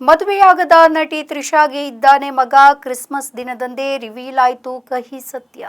ಮದುವೆಯಾಗದ ನಟಿ ತ್ರಿಷಾಗೆ ಇದ್ದಾನೆ ಮಗ. ಕ್ರಿಸ್ಮಸ್ ದಿನದಂದೇ ರಿವೀಲ್ ಆಯ್ತು. ಕಹಿ ಸತ್ಯ.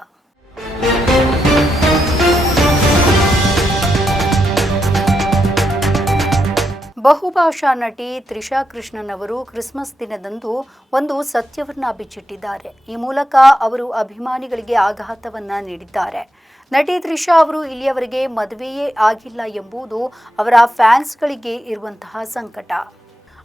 ಬಹುಭಾಷಾ ನಟಿ ತ್ರಿಷಾ ಕೃಷ್ಣನ್ ಅವರು ಕ್ರಿಸ್ಮಸ್ ದಿನದಂದು ಒಂದು ಸತ್ಯವನ್ನ ಬಿಚ್ಚಿಟ್ಟಿದ್ದಾರೆ. ಈ ಮೂಲಕ ಅವರು ಅಭಿಮಾನಿಗಳಿಗೆ ಆಘಾತವನ್ನ ನೀಡಿದ್ದಾರೆ. ನಟಿ ತ್ರಿಷಾ ಅವರು ಇಲ್ಲಿಯವರೆಗೆ ಮದುವೆಯೇ ಆಗಿಲ್ಲ ಎಂಬುದು ಅವರ ಫ್ಯಾನ್ಸ್ಗಳಿಗೆ ಇರುವಂತಹ ಸಂಕಟ.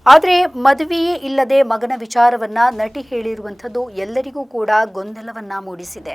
ಆದರೆ ಮದುವೆಯೇ ಇಲ್ಲದೆ ಮಗನ ವಿಚಾರವನ್ನ ನಟಿ ಹೇಳಿರುವಂಥದ್ದು ಎಲ್ಲರಿಗೂ ಕೂಡ ಗೊಂದಲವನ್ನ ಮೂಡಿಸಿದೆ.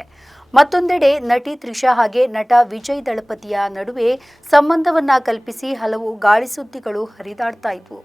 ಮತ್ತೊಂದೆಡೆ ನಟಿ ತ್ರಿಷಾ ಹಾಗೆ ನಟ ವಿಜಯ್ ದಳಪತಿಯ ನಡುವೆ ಸಂಬಂಧವನ್ನ ಕಲ್ಪಿಸಿ ಹಲವು ಗಾಳಿ ಸುದ್ದಿಗಳು ಹರಿದಾಡ್ತಾ ಇದ್ವು.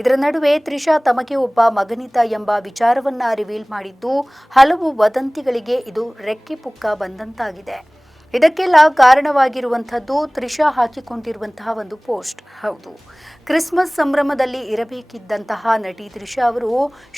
ಇದರ ನಡುವೆ ತ್ರಿಷಾ ತಮಗೆ ಒಬ್ಬ ಮಗನಿತ ಎಂಬ ವಿಚಾರವನ್ನ ರಿವೀಲ್ ಮಾಡಿದ್ದು ಹಲವು ವದಂತಿಗಳಿಗೆ ಇದು ರೆಕ್ಕೆ ಪುಕ್ಕ ಬಂದಂತಾಗಿದೆ. ಇದಕ್ಕೆಲ್ಲ ಕಾರಣವಾಗಿರುವಂಥದ್ದು ತ್ರಿಷಾ ಹಾಕಿಕೊಂಡಿರುವಂತಹ ಒಂದು ಪೋಸ್ಟ್. ಹೌದು. ಕ್ರಿಸ್ಮಸ್ ಸಂಭ್ರಮದಲ್ಲಿ ಇರಬೇಕಿದ್ದಂತಹ ನಟಿ ತ್ರಿಷಾ ಅವರು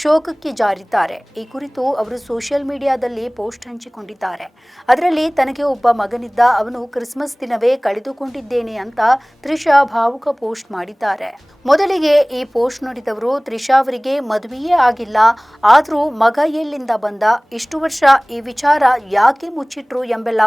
ಶೋಕಕ್ಕೆ ಜಾರಿದ್ದಾರೆ. ಈ ಕುರಿತು ಅವರು ಸೋಷಿಯಲ್ ಮೀಡಿಯಾದಲ್ಲಿ ಪೋಸ್ಟ್ ಹಂಚಿಕೊಂಡಿದ್ದಾರೆ. ಅದರಲ್ಲಿ ತನಗೆ ಒಬ್ಬ ಮಗನಿದ್ದ ಅವನು ಕ್ರಿಸ್ಮಸ್ ದಿನವೇ ಕಳೆದುಕೊಂಡಿದ್ದೇನೆ ಅಂತ ತ್ರಿಷಾ ಭಾವುಕ ಪೋಸ್ಟ್ ಮಾಡಿದ್ದಾರೆ. ಮೊದಲಿಗೆ ಈ ಪೋಸ್ಟ್ ನೋಡಿದವರು, ತ್ರಿಷಾ ಅವರಿಗೆ ಮದುವೆಯೇ ಆಗಿಲ್ಲ, ಆದರೂ ಮಗ ಎಲ್ಲಿಂದ ಬಂದ, ಇಷ್ಟು ವರ್ಷ ಈ ವಿಚಾರ ಯಾಕೆ ಮುಚ್ಚಿಟ್ರು? ಎಂಬೆಲ್ಲ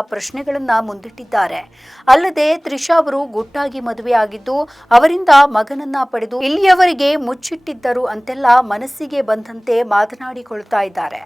ಪ್ರಶ್ನೆಗಳನ್ನ ಮುಂದಿಟ್ಟಿದ್ದಾರೆ. ಅಲ್ಲದೆ ತ್ರಿಷಾ ಅವರು ಗುಟ್ಟಾಗಿ ಮದುವೆ ಆಗಿದ್ದು, ಅವರಿಂದ ಮಗನನ್ನ ಪಡೆದು ಇಲ್ಲಿಯವರೆಗೆ ಮುಚ್ಚಿಟ್ಟಿದ್ದರು ಅಂತೆಲ್ಲ ಮನಸ್ಸಿಗೆ ಬಂದಂತೆ ಮಾತನಾಡಿಕೊಳ್ತಾ ಇದ್ದಾರೆ.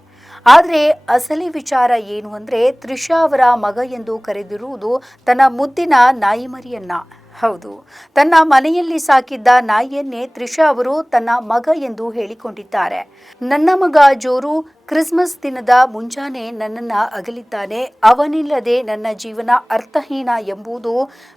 ಆದರೆ ಅಸಲಿ ವಿಚಾರ ಏನು ಅಂದ್ರೆ, ತ್ರಿಷಾ ಅವರ ಮಗ ಎಂದು ಕರೆದಿರುವುದು ತನ್ನ ಮುದ್ದಿನ ನಾಯಿಮರಿಯನ್ನ. ಹೌದು. ತನ್ನ ಮನೆಯಲ್ಲಿ ಸಾಕಿದ್ದ ನಾಯಿಯನ್ನೇ ತ್ರಿಷಾ ಅವರು ತನ್ನ ಮಗ ಎಂದು ಹೇಳಿಕೊಂಡಿದ್ದಾರೆ. ನನ್ನ ಮಗ ಜೋರು ಕ್ರಿಸ್ಮಸ್ ದಿನದ ಮುಂಜಾನೆ ನನ್ನನ್ನ ಅಗಲಿದ್ದಾನೆ. ಅವನಿಲ್ಲದೆ ನನ್ನ ಜೀವನ ಅರ್ಥಹೀನ ಎಂಬುದು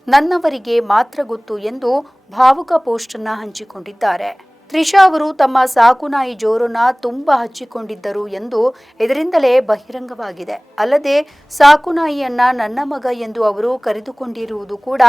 ನನ್ನವರಿಗೆ ಮಾತ್ರ ಗೊತ್ತು ಎಂದು ಭಾವುಕ ಪೋಸ್ಟನ್ನ ಹಂಚಿಕೊಂಡಿದ್ದಾರೆ. ತ್ರಿಷಾ ಅವರು ತಮ್ಮ ಸಾಕುನಾಯಿ ಜೋರನ್ನ ತುಂಬ ಹಚ್ಚಿಕೊಂಡಿದ್ದರು ಎಂದು ಇದರಿಂದಲೇ ಬಹಿರಂಗವಾಗಿದೆ. ಅಲ್ಲದೆ ಸಾಕುನಾಯಿಯನ್ನ ನನ್ನ ಮಗ ಎಂದು ಅವರು ಕರೆದುಕೊಂಡಿರುವುದು ಕೂಡ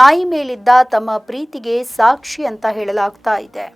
ನಾಯಿ ಮೇಲಿದ್ದ ತಮ್ಮ ಪ್ರೀತಿಗೆ ಸಾಕ್ಷಿ ಅಂತ ಹೇಳಲಾಗ್ತಾ ಇದೆ.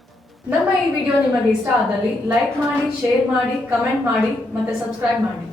ನಮ್ಮ ಈ ವಿಡಿಯೋ ನಿಮಗೆ ಇಷ್ಟ ಆದಲ್ಲಿ ಲೈಕ್ ಮಾಡಿ, ಶೇರ್ ಮಾಡಿ, ಕಮೆಂಟ್ ಮಾಡಿ ಮತ್ತೆ ಸಬ್ಸ್ಕ್ರೈಬ್ ಮಾಡಿ.